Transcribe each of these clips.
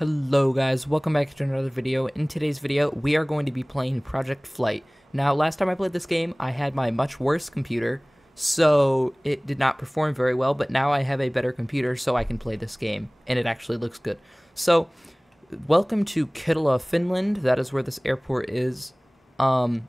Hello guys, welcome back to another video. In today's video, we are going to be playing Project Flight. Now, last time I played this game, I had my much worse computer, so it did not perform very well, but now I have a better computer so I can play this game, and it actually looks good. So, welcome to Kittilä, Finland. That is where this airport is. Um,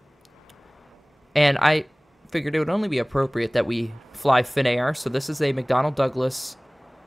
and I figured it would only be appropriate that we fly Finnair, so this is a McDonnell Douglas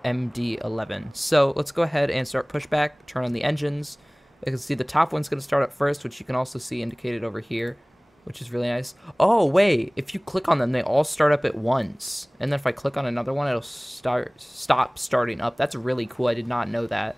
MD-11. So let's go ahead and start pushback, turn on the engines. You can see the top one's going to start up first, which you can also see indicated over here, which is really nice. Oh, wait, if you click on them, they all start up at once. And then if I click on another one, it'll start stop starting up. That's really cool. I did not know that.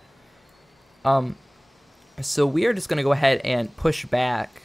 Um, so we are just going to go ahead and push back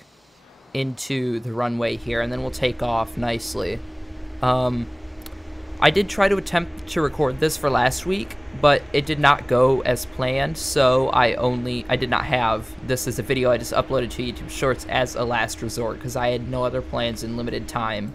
into the runway here, and then we'll take off nicely. Um, I did try to attempt to record this for last week, but it did not go as planned, so I only, I did not have this as a video, I just uploaded to YouTube Shorts as a last resort, because I had no other plans in limited time.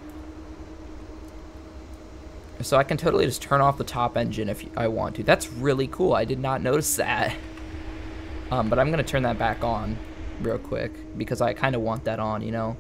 So I can totally just turn off the top engine if I want to. That's really cool, I did not notice that. Um, but I'm going to turn that back on real quick, because I kind of want that on, you know?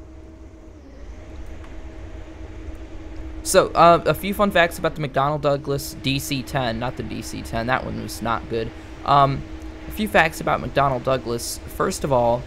So, uh, a few fun facts about the McDonnell Douglas DC-10, not the DC-10, that one was not good. Um, a few facts about McDonnell Douglas. First of all,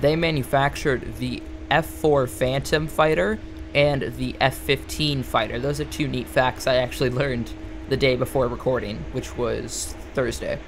they manufactured the F-4 Phantom fighter and the F-15 fighter. Those are two neat facts I actually learned the day before recording, which was Thursday.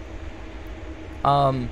Um,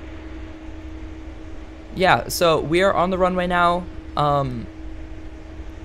yeah, so we are on the runway now. Um,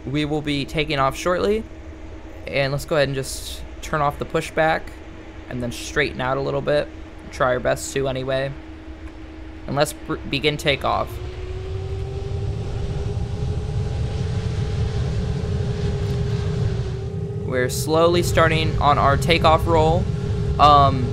we will be taking off shortly. And let's go ahead and just turn off the pushback and then straighten out a little bit. Try our best to anyway. And let's begin takeoff. We're slowly starting on our takeoff roll. Um,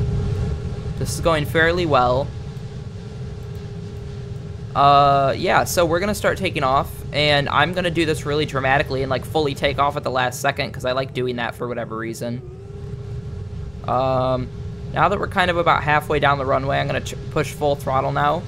this is going fairly well. Uh, yeah, so we're gonna start taking off, and I'm gonna do this really dramatically and like fully take off at the last second because I like doing that for whatever reason. Um, now that we're kind of about halfway down the runway, I'm gonna push full throttle now.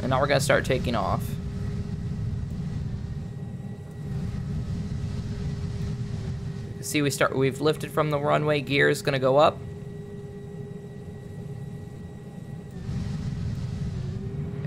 And now we're gonna start taking off. See, we start. We've lifted from the runway. Gear is gonna go up.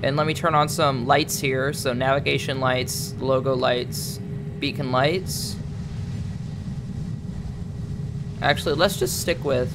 And let me turn on some lights here. So navigation lights, logo lights, beacon lights. Actually, let's just stick with...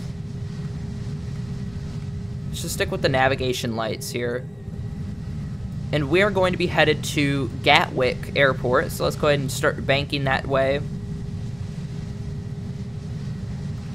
Let's just stick with the navigation lights here. And we are going to be headed to Gatwick Airport. So let's go ahead and start banking that way.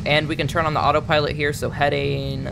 And we can turn on the autopilot here, so heading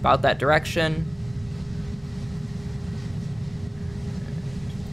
about that direction.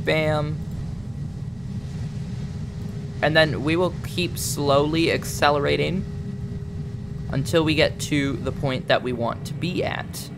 Bam. And then we will keep slowly accelerating until we get to the point that we want to be at.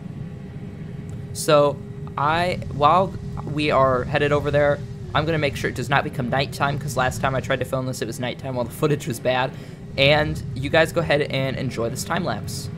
So I, while we are headed over there, I'm going to make sure it does not become nighttime because last time I tried to film this, it was nighttime while the footage was bad. And you guys go ahead and enjoy this time lapse.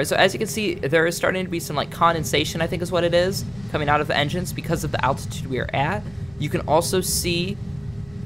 Alright, so as you can see, there is starting to be some like condensation, I think is what it is, coming out of the engines because of the altitude we are at. You can also see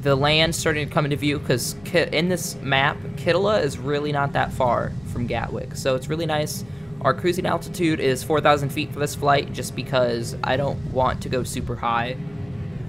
the land starting to come into view because in this map, Kittilä is really not that far from Gatwick. So it's really nice. Our cruising altitude is 4,000 feet for this flight just because I don't want to go super high.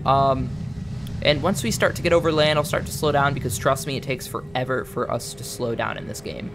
Um, and once we start to get over land, I'll start to slow down because trust me, it takes forever for us to slow down in this game.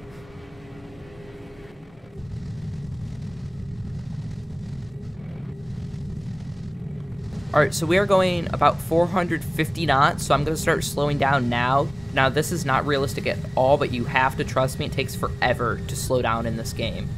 Alright, so we are going about 450 knots, so I'm going to start slowing down now. Now, this is not realistic at all, but you have to trust me, it takes forever to slow down in this game.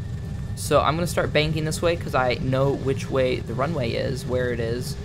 So I'm going to start banking this way because I know which way the runway is, where it is.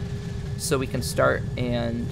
So we can start, and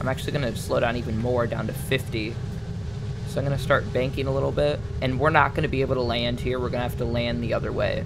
I'm actually going to slow down even more, down to 50. So I'm going to start banking a little bit, and we're not going to be able to land here. We're going to have to land the other way.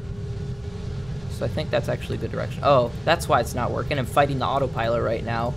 So I think that's actually the direction. Oh, that's why it's not working. I'm fighting the autopilot right now.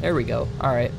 There we go. Alright.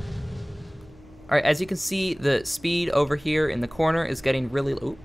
Alright, as you can see, the speed over here in the corner is getting really low.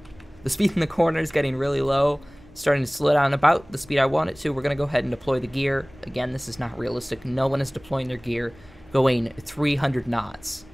The speed in the corner is getting really low. Starting to slow down about the speed I want it to. We're going to go ahead and deploy the gear. Again, this is not realistic. No one is deploying their gear going 300 knots.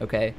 Okay?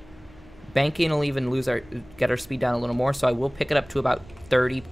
Banking will even lose our get our speed down a little more, so I will pick it up to about 30%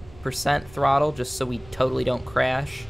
throttle just so we totally don't crash.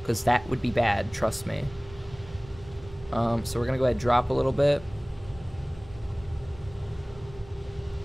Because that would be bad, trust me. Um, so we're to go ahead and drop a little bit.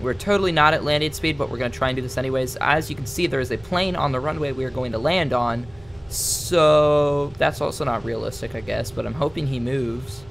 We're totally not at landing speed, but we're to try and do this anyways. As you can see, there is a plane on the runway we are going to land on. So that's also not realistic, I guess, but I'm hoping he moves.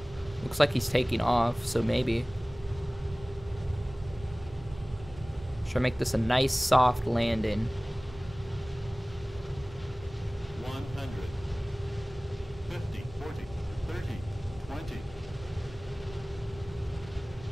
Looks like he's taking off, so maybe. Should I make this a nice soft landing? 100, 50, 40, 30, 20,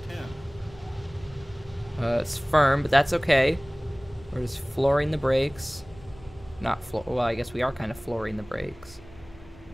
10. Uh, it's firm, but that's okay. We're just flooring the brakes. Not floor. Well, I guess we are kind of flooring the brakes.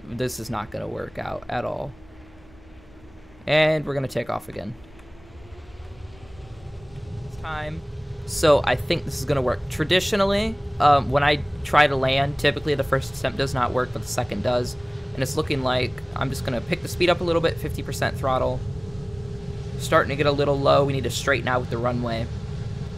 This is not going to work out at all. And we're going to take off again. Time. So I think this is going to work. Traditionally, um, when I try to land, typically the first attempt does not work, but the second does. And it's looking like I'm just going to pick the speed up a little bit, 50% throttle. Starting to get a little low. We need to straighten out with the runway.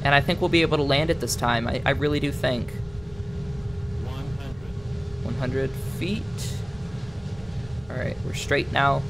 And I think we'll be able to land it this time. I, I really do think. 100, 100 feet. Alright, we're straight now.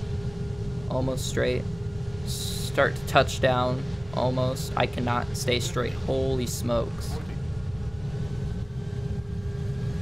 Almost straight. Start to touch down. Almost. I cannot stay straight. Holy smokes.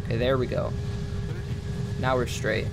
Okay, there we go. Now we're straight.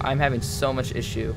I'm having so much issue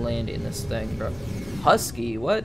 landing this thing, bro. Husky, what?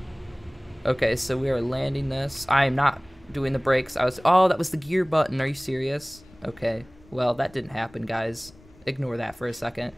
okay, so we are landing this. I am not doing the brakes. I was. Oh, that was the gear button. Are you serious? Okay. Well, that didn't happen, guys. Ignore that for a second.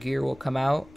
Gear will come out.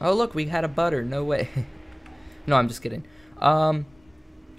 Oh, look, we had a butter. No way. no, I'm just kidding. Um,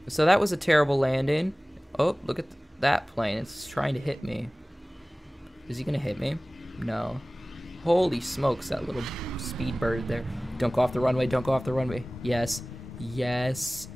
so that was a terrible landing. Oh, look at that plane. It's trying to hit me. Is he gonna hit me? No. Holy smokes, that little speed bird there. Don't go off the runway, don't go off the runway. Yes. Yes.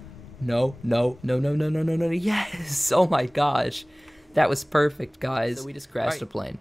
No, no, no, no, no, no, no, no, yes! Oh my gosh. That was perfect, guys. So we just crashed Right. a plane.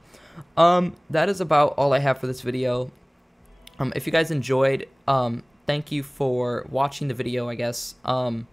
Um, that is about all I have for this video. Um, if you guys enjoyed, um, thank you for watching the video, I guess. Um,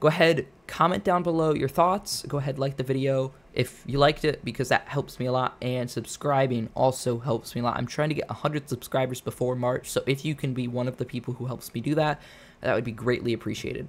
go ahead, comment down below your thoughts. Go ahead, like the video if you liked it because that helps me a lot. And subscribing also helps me a lot. I'm trying to get 100 subscribers before March, so if you can be one of the people who helps me do that, that would be greatly appreciated.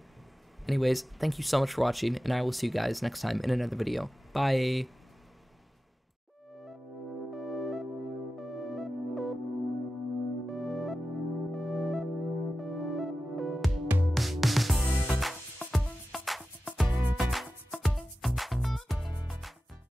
Anyways, thank you so much for watching, and I will see you guys next time in another video. Bye.